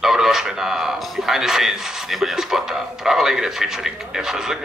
Dobrodošli na Behind the Scenes snimanja spota Pravila igre featuring FSG.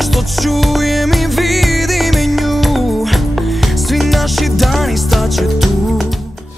I sve što čujem i vidim je nju Svi naši dani staće tu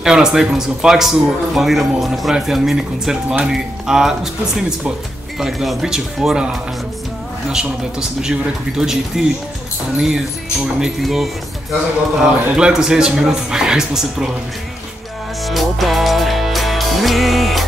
Evo nas na ekonomskom faksu, planiramo napraviti jedan mini koncert vani, a usput snimit spot. Tako da, bit će fora, znaš ono da je to se doživo, rekao bi dođi i ti, ali nije, ovo je making of. A, Pogledajte u sljedećim minutama kako smo se Mi, mi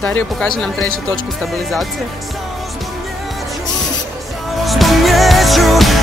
Dario, pokaži nam treću točku stabilizacije.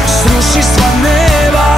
Sruši sva neba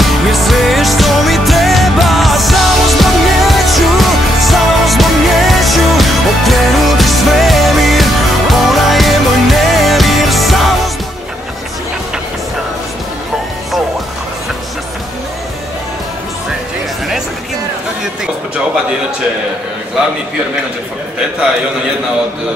Gospođa Obad je inače e, glavni PR menadžer fakulteta i ona je jedna od e,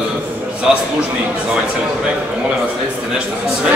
zaslužnijih za ovaj cijeli projekt. Pa molim vas recite nešto za sve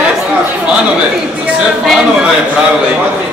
fanove, za sve fanove pravila igre.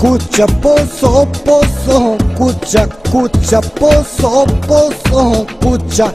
Kuća, posao, posao, kuća, kuća, posao, posao, kuća.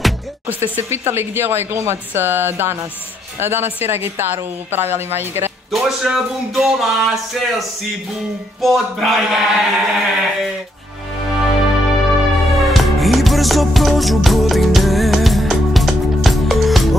Ako ste se pitali gdje je ovaj glumac e, danas, danas svira gitaru u pravilima igre. Došao bum doma, sel si bum pod brajne. I brzo prođu godine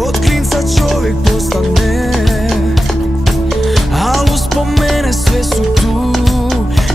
Od klinca čovjek postane Al uspomene sve su tu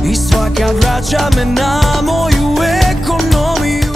I svaka vraća me na moju ekonomiju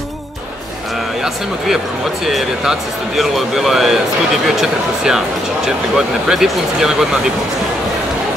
E, Ja sam imao dvije promocije jer je tad se studiralo, bilo je, studij je bio 4 plus 1, znači 4 godine preddiplomski i jedna godina diplomski.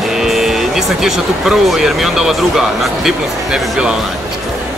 I nisam htio tu prvu jer mi onda ova druga, nakon diplomskih ne bi bila onaj,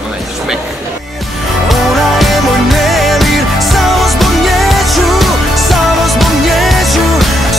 onaj šmek. Ona je moj nemir Samo zbog njeću Samo zbog njeću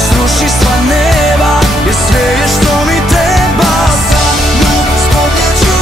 Sruši sva neba Jer sve je što mi treba. Samo zbog njeću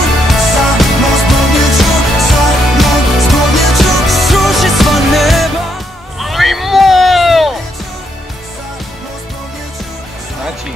Samo zbog njeću Samo zbog njeću Sruši sva neba. Znači,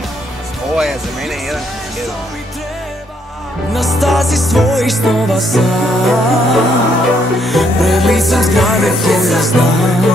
ovo je za mene jedan Na stazi svojih snova sam. Pred licem zgrade koju znam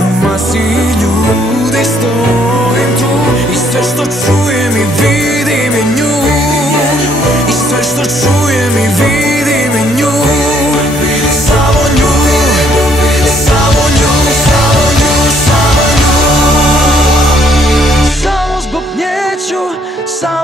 U masi ljudi stojim tu I sve što čujem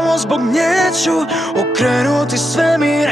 samo zbog njeću Okrenuti svemir.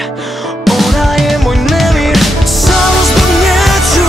Ona je moj nemir. Samo zbog njeću,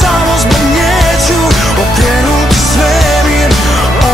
samo zbog njeću Okrenuti svemir.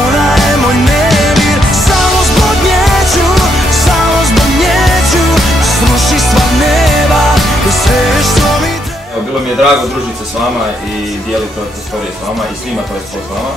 Ona je moj nemir. Samo zbog njeću, samo zbog njeću Sruši sva neba I sve što mi treba. Bilo mi je drago družiti se s vama i dijeliti ove prostorije s vama i snimati ovaj spot s vama.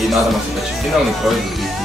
I nadamo se da će finalni proizvod biti,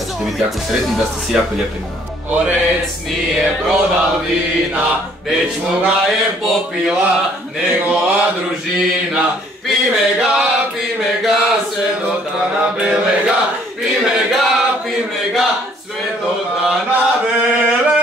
da ćete biti jako sretni, da ste si jako lijepi na nama. Orec nije prodal vina, već mu ga je popila njegova družina. Pime ga, pime ga, sve do dana belega, pime ga, pime ga, sve do dana belega.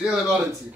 Žele Valenci.